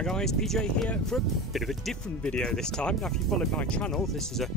Hi guys, PJ here for a bit of a different video this time. Now if you followed my channel, this is a,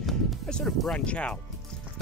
a sort of branch out.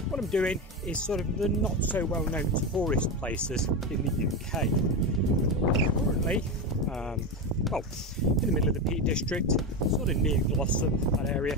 What I'm doing is sort of the not so well known tourist places in the UK. Currently, um, well, in the middle of the Peak District, sort of near Glossop, that area,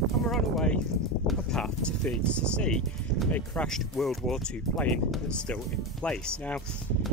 and we're on our way up a path to Fleet to see a crashed World War II plane that's still in place. Now,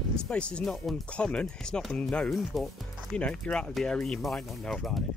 this place is not uncommon, it's not unknown, but you know, if you're out of the area, you might not know about it.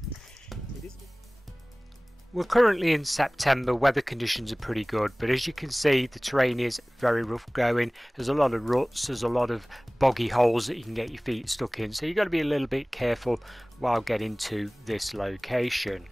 We're currently in September, weather conditions are pretty good, but as you can see, the terrain is very rough going. There's a lot of ruts, there's a lot of boggy holes that you can get your feet stuck in, so you've got to be a little bit careful while getting to this location.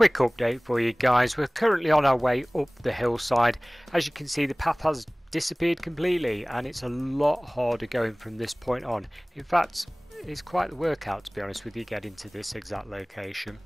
Quick update for you guys. We're currently on our way up the hillside. As you can see, the path has disappeared completely and it's a lot harder going from this point on. In fact, it's quite the workout to be honest with you getting to this exact location.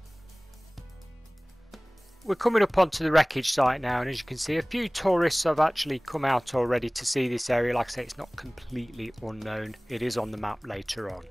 We're coming up onto the wreckage site now and as you can see a few tourists have actually come out already to see this area. Like I say it's not completely unknown. It is on the map later on.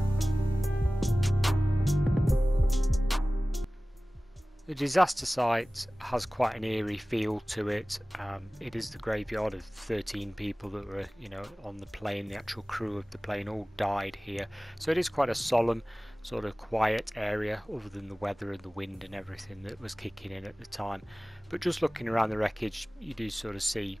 The disaster site has quite an eerie feel to it. Um, it is the graveyard of 13 people that were, you know, on the plane. The actual crew of the plane all died here. So it is quite a solemn, sort of quiet area, other than the weather and the wind and everything that was kicking in at the time. But just looking around the wreckage, you do sort of see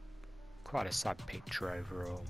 quite a sad picture overall.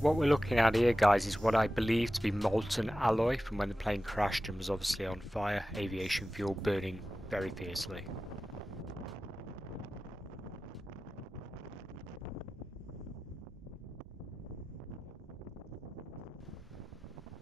What we're looking at here guys is what I believe to be molten alloy from when the plane crashed and was obviously on fire, aviation fuel burning very fiercely.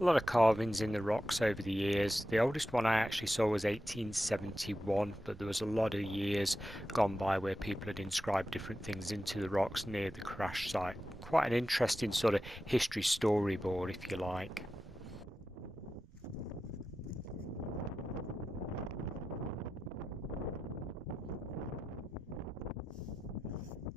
A lot of carvings in the rocks over the years. The oldest one I actually saw was 1871, but there was a lot of years gone by where people had inscribed different things into the rocks near the crash site. Quite an interesting sort of history storyboard, if you like.